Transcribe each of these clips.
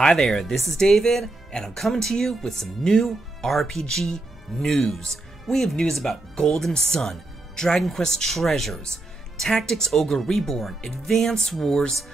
Hi there, this is David, and I'm coming to you with some new RPG news. We have news about Golden Sun, Dragon Quest Treasures, Tactics Ogre Reborn, Advance Wars,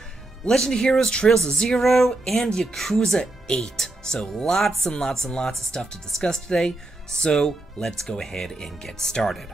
Legend of Heroes Trails of Zero, and Yakuza 8. So lots and lots and lots of stuff to discuss today, so let's go ahead and get started.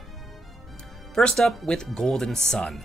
First up with Golden Sun.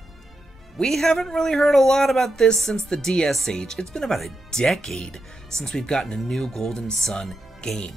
We haven't really heard a lot about this since the DS age. It's been about a decade since we've gotten a new Golden Sun game.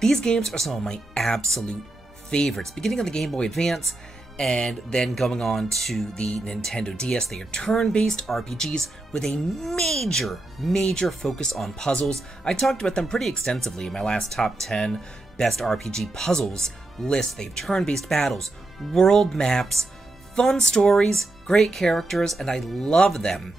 These games are some of my absolute favorites, beginning on the Game Boy Advance and then going on to the Nintendo DS. They are turn based RPGs with a major, major focus on puzzles. I talked about them pretty extensively in my last top 10 best RPG puzzles list. They have turn based battles, world maps, fun stories, great characters, and I love them.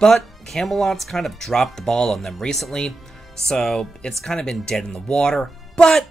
But Camelot's kind of dropped the ball on them recently, so it's kind of been dead in the water. But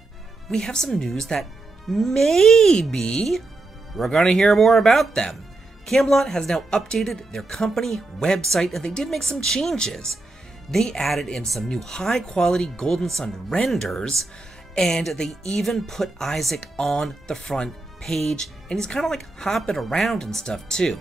we have some news that maybe we're going to hear more about them. Camelot has now updated their company website and they did make some changes. They added in some new high quality Golden Sun renders and they even put Isaac on the front page and he's kind of like hopping around and stuff too.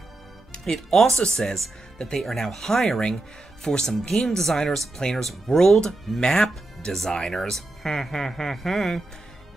It also says that they are now hiring for some game designers, planners, world map designers, and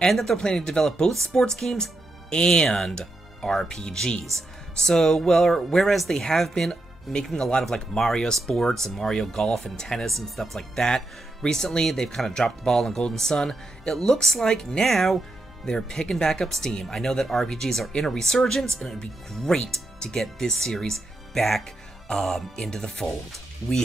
that they're planning to develop both sports games and RPGs. So, well, er, whereas they have been making a lot of like Mario sports and Mario golf and tennis and stuff like that, recently they've kind of dropped the ball on Golden Sun. It looks like now they're picking back up steam. I know that RPGs are in a resurgence, and it would be great to get this series back um, into the fold. We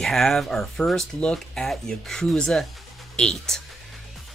have our first look at Yakuza 8.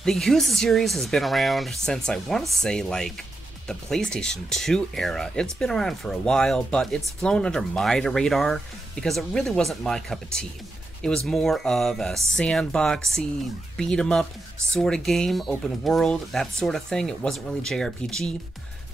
The Yakuza series has been around since I want to say like the PlayStation 2 era. It's been around for a while, but it's flown under my radar because it really wasn't my cup of tea. It was more of a sandboxy, beat 'em up sort of game, open world, that sort of thing. It wasn't really JRPG,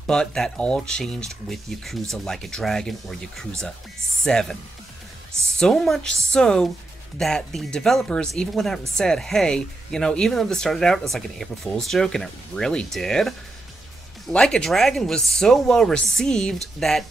but that all changed with Yakuza Like a Dragon or Yakuza 7. So much so that the developers even went out and said, hey, you know, even though this started out as like an April Fool's joke, and it really did, Like a Dragon was so well received that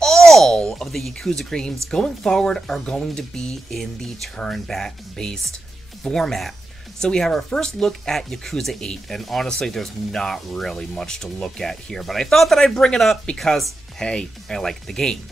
all of the Yakuza games going forward are going to be in the turn based format. So we have our first look at Yakuza 8, and honestly, there's not really much to look at here, but I thought that I'd bring it up because, hey, I like the game.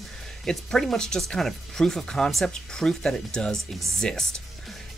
It's pretty much just kind of proof of concept, proof that it does exist.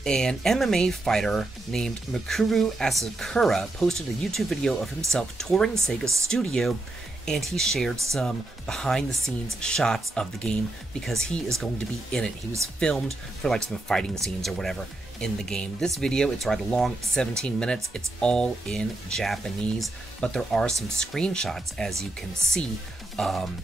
An MMA fighter named Mikuru Asakura posted a YouTube video of himself touring Sega's studio and he shared some behind the scenes shots of the game because he is going to be in it. He was filmed for like some fighting scenes or whatever in the game. This video, it's rather long, 17 minutes. It's all in Japanese, but there are some screenshots as you can see um,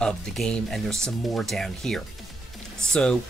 of the game, and there's some more down here. So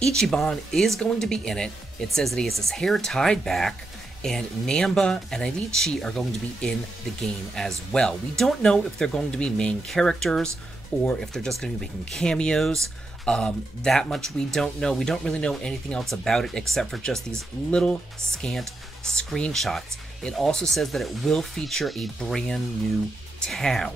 Ichiban is going to be in it. It says that he has his hair tied back and Namba and Adachi are going to be in the game as well. We don't know if they're going to be main characters or if they're just going to be making cameos. Um, that much we don't know. We don't really know anything else about it except for just these little scant screenshots. It also says that it will feature a brand new town.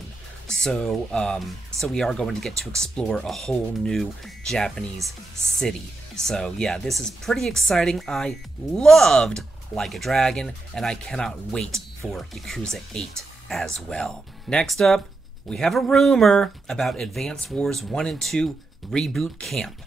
So, um, so we are going to get to explore a whole new Japanese city. So, yeah, this is pretty exciting. I loved like a Dragon, and I cannot wait for Yakuza 8 as well. Next up, we have a rumor about Advance Wars 1 and 2 Reboot Camp.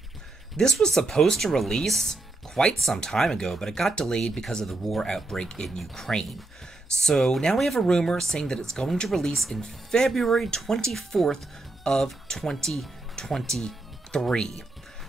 This was supposed to release quite some time ago, but it got delayed because of the war outbreak in Ukraine. So now we have a rumor saying that it's going to release in February 24th of 2023.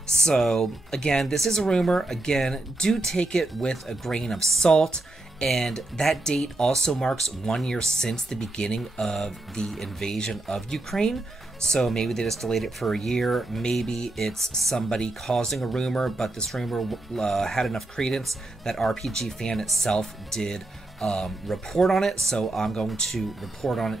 So, again, this is a rumor. Again, do take it with a grain of salt. And that date also marks one year since the beginning of the invasion of Ukraine. So maybe they just delayed it for a year. Maybe it's somebody causing a rumor, but this rumor uh, had enough credence that RPG Fan itself did um, report on it. So I'm going to report on it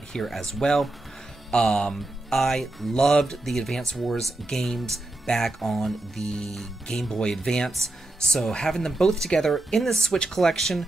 here as well. Um, I loved the Advance Wars games back on the Game Boy Advance. So having them both together in the Switch collection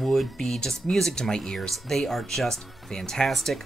would be just music to my ears. They are just fantastic.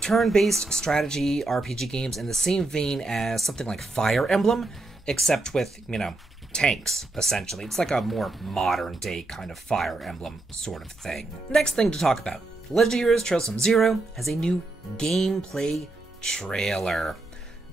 Turn based strategy RPG games in the same vein as something like Fire Emblem, except with, you know, tanks, essentially. It's like a more modern day kind of Fire Emblem sort of thing. Next thing to talk about Legend of Heroes Trails from Zero has a new gameplay trailer.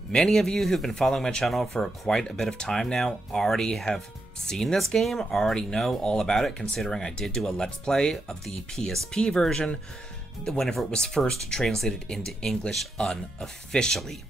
Many of you who've been following my channel for quite a bit of time now already have seen this game, already know all about it, considering I did do a Let's Play of the PSP version whenever it was first translated into English unofficially.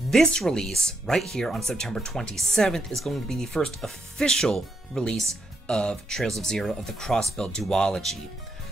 This release, right here on September 27th, is going to be the first official release of Trails of Zero of the Crossbell duology.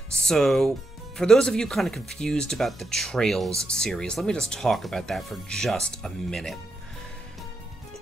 So, for those of you kind of confused about the Trails series, let me just talk about that for just a minute.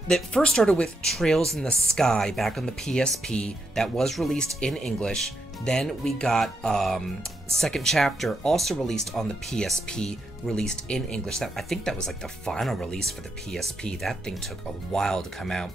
That first started with Trails in the Sky back on the PSP, that was released in English. Then we got um, second chapter, also released on the PSP, released in English. That I think that was like the final release for the PSP. That thing took a while to come out.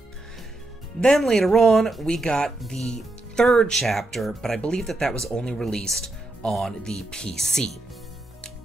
Then later on, we got the third chapter, but I believe that that was only released on the PC.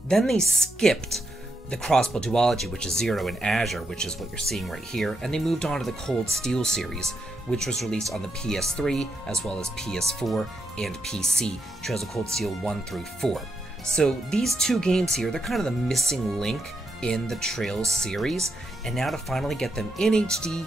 Then they skipped the Crossbell duology, which is Zero in Azure, which is what you're seeing right here, and they moved on to the Cold Steel series, which was released on the PS3 as well as PS4 and PC, Trails of Cold Steel 1 through 4. So these two games here, they're kind of the missing link in the Trails series, and now to finally get them in HD,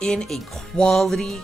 in a quality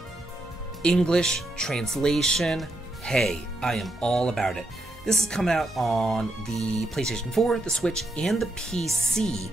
English translation, hey, I am all about it. This is coming out on the PlayStation 4, the Switch, and the PC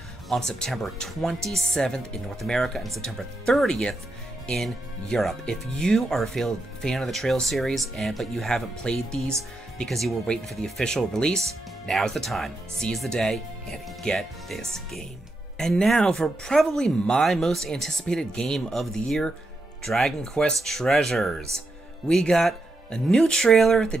on September 27th in North America and September 30th in Europe. If you are a fan of the Trail series and but you haven't played these because you were waiting for the official release, now's the time. Seize the day and get this game. And now for probably my most anticipated game of the year, Dragon Quest Treasures. We got a new trailer that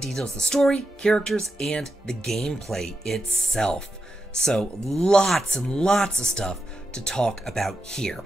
details the story, characters, and the gameplay itself. So, lots and lots of stuff to talk about here.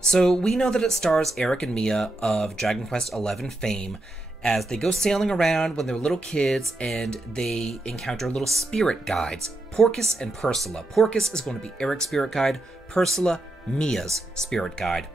So, we know that it stars Eric and Mia of Dragon Quest XI fame as they go sailing around when they're little kids and they encounter little spirit guides, Porcus and Purrsula. Porcus is going to be Eric's spirit guide, Purrsula, Mia's spirit guide.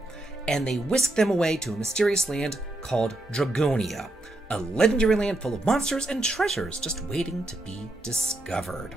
And they whisk them away to a mysterious land called Draconia a legendary land full of monsters and treasures just waiting to be discovered.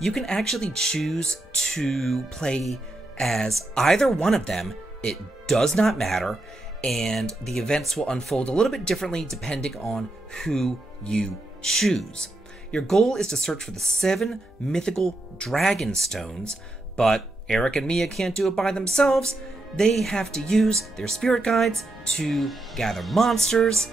You can actually choose to play as either one of them, it does not matter, and the events will unfold a little bit differently depending on who you choose. Your goal is to search for the seven mythical dragon stones, but Eric and Mia can't do it by themselves. They have to use their spirit guides to gather monsters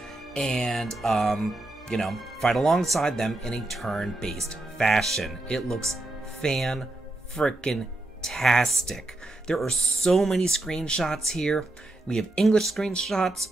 and um, you know fight alongside them in a turn-based fashion. It looks fan freaking tastic. There are so many screenshots here. We have English screenshots,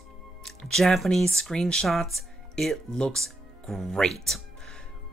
Japanese screenshots. It looks great.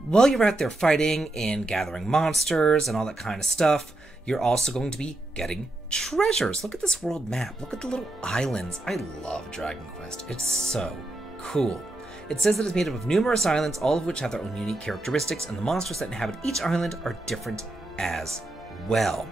While you're out there fighting and gathering monsters and all that kind of stuff, you're also going to be getting treasures. Look at this world map. Look at the little islands. I love Dragon Quest. It's so cool. It says that it's made up of numerous islands, all of which have their own unique characteristics, and the monsters that inhabit each island are different as well.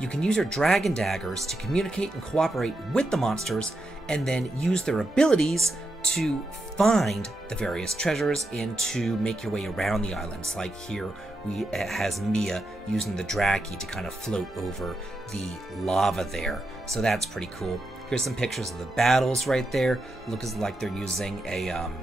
You can use your dragon daggers to communicate and cooperate with the monsters, and then use their abilities to find the various treasures and to make your way around the islands. Like here, we it has Mia using the Dracky to kind of float over the lava there. So that's pretty cool. Here's some pictures of the battles right there. Looks like they're using a um,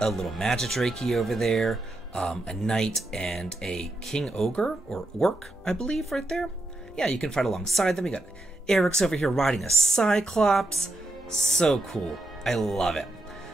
a little Magidracky over there, um, a knight and a king ogre or orc, I believe, right there. Yeah, you can fight alongside them. You got Eric's over here riding a cyclops. So cool. I love it.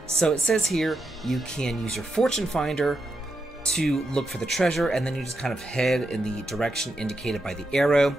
So it says here you can use your fortune finder to look for the treasure, and then you just kind of head in the direction indicated by the arrow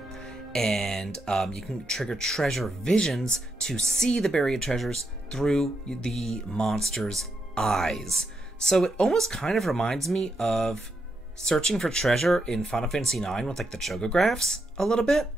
and um, you can trigger treasure visions to see the buried treasures through the monster's eyes. So it almost kind of reminds me of searching for treasure in Final Fantasy IX with like the chocographs a little bit.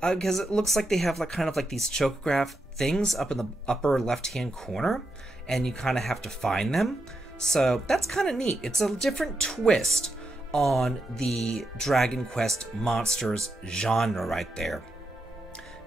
because uh, it looks like they have like kind of like these chocograph things up in the upper left hand corner, and you kind of have to find them. So that's kind of neat. It's a different twist on the Dragon Quest monsters genre right there.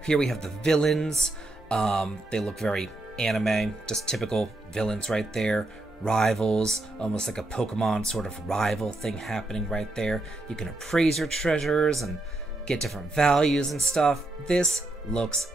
Here we have the villains. Um, they look very anime, just typical villains right there. Rivals, almost like a Pokemon sort of rival thing happening right there. You can appraise your treasures and get different values and stuff. This looks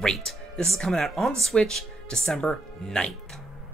great. This is coming out on the Switch December 9th.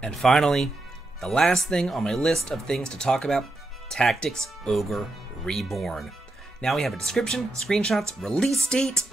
And finally, the last thing on my list of things to talk about Tactics Ogre Reborn. Now we have a description, screenshots, release date,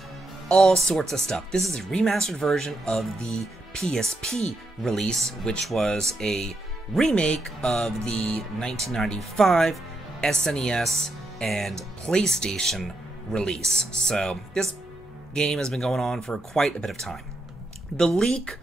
all sorts of stuff. This is a remastered version of the PSP release, which was a remake of the 1995 SNES and PlayStation release. So this game has been going on for quite a bit of time. The leak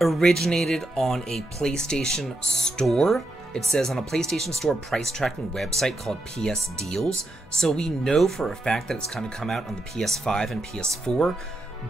originated on a PlayStation Store. It says on a PlayStation Store price tracking website called PS Deals. So we know for a fact that it's going to come out on the PS5 and PS4,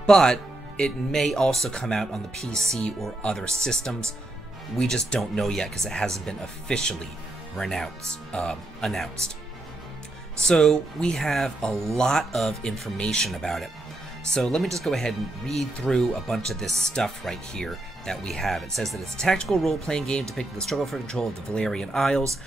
but it may also come out on the PC or other systems. We just don't know yet because it hasn't been officially renounced, uh, announced. So we have a lot of information about it. So let me just go ahead and read through a bunch of this stuff right here that we have. It says that it's a tactical role-playing game depicting the struggle for control of the Valerian Isles.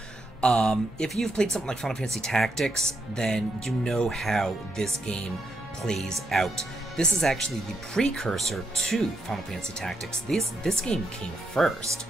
Um, if you've played something like Final Fantasy Tactics, then you know how this game plays out. This is actually the precursor to Final Fantasy Tactics. This this game came first.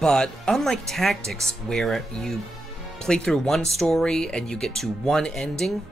But unlike Tactics, where you play through one story and you get to one ending,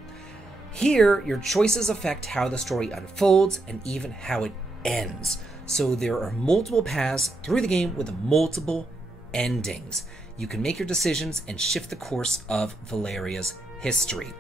here your choices affect how the story unfolds and even how it ends. So there are multiple paths through the game with multiple endings. You can make your decisions and shift the course of Valeria's history.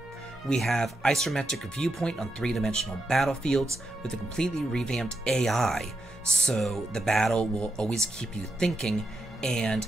We have isometric viewpoint on three dimensional battlefields with a completely revamped AI, so the battle will always keep you thinking. And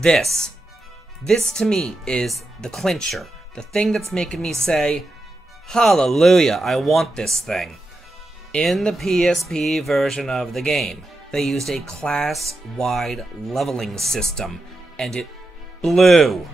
this, this to me is the clincher, the thing that's making me say, Hallelujah, I want this thing. In the PSP version of the game, they used a class wide leveling system, and it blew.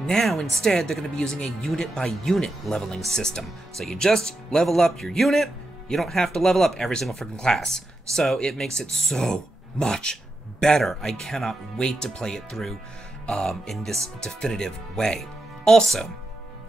Now, instead, they're going to be using a unit by unit leveling system. So you just level up your unit, you don't have to level up every single freaking class. So it makes it so much better. I cannot wait to play it through um, in this definitive way. Also,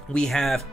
we have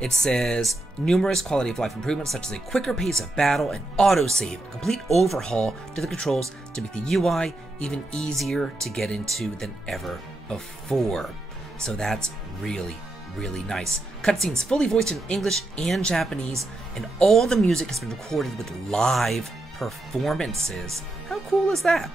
it says numerous quality of life improvements such as a quicker pace of battle and autosave, a complete overhaul to the controls to make the UI even easier to get into than ever before. So that's really, really nice. Cutscenes fully voiced in English and Japanese, and all the music has been recorded with live performances. How cool is that?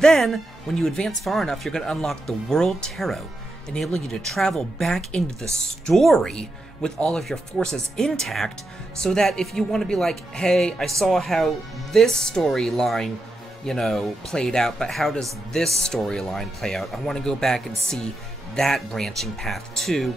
Then, when you advance far enough, you're going to unlock the World Tarot, enabling you to travel back into the story with all of your forces intact, so that if you want to be like, hey, I saw how this storyline, you know, played out, but how does this storyline play out? I want to go back and see that branching path too,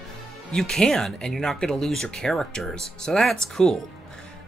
you can, and you're not going to lose your characters, so that's cool.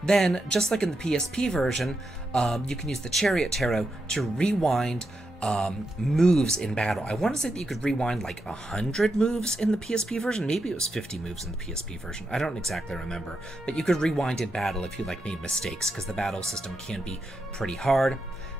Then, just like in the PSP version, um, you can use the Chariot Tarot to rewind um, moves in battle. I want to say that you could rewind like 100 moves in the PSP version. Maybe it was 50 moves in the PSP version. I don't exactly remember. But you could rewind in battle if you like made mistakes, because the battle system can be pretty hard.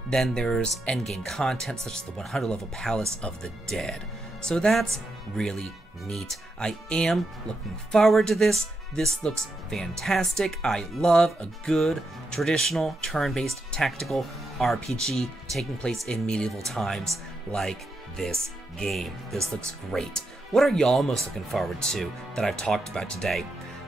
Then there's endgame content, such as the 100 level Palace of the Dead. So that's really neat. I am looking forward to this. This looks fantastic. I love a good traditional turn based tactical RPG taking place in medieval times like this game. This looks great. What are y'all most looking forward to that I've talked about today?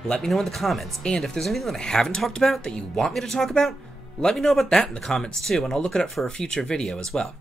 Let me know in the comments. And if there's anything that I haven't talked about that you want me to talk about, let me know about that in the comments too, and I'll look it up for a future video as well.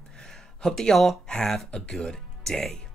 Hope that y'all have a good day.